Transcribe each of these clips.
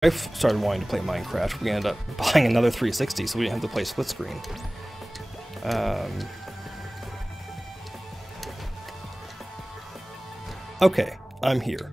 I started wanting to play Minecraft, we ended up buying another 360 so we didn't have to play split screen. Um, okay, I'm here.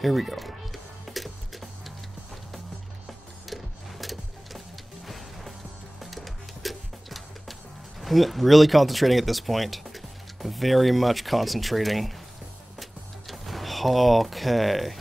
Here we go. Really concentrating at this point. Very much concentrating. Okay.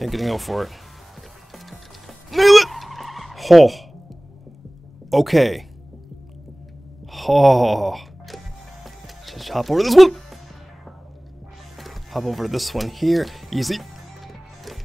Okay, gonna go for it. Nail it! Oh. Okay. Oh. Just hop over this one. Hop over this one here. Easy.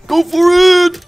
Go for it!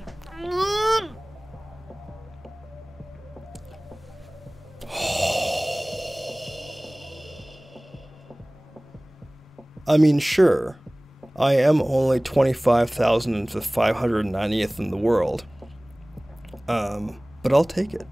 I mean, sure, I am only 25,590th in the world. Um, but I'll take it.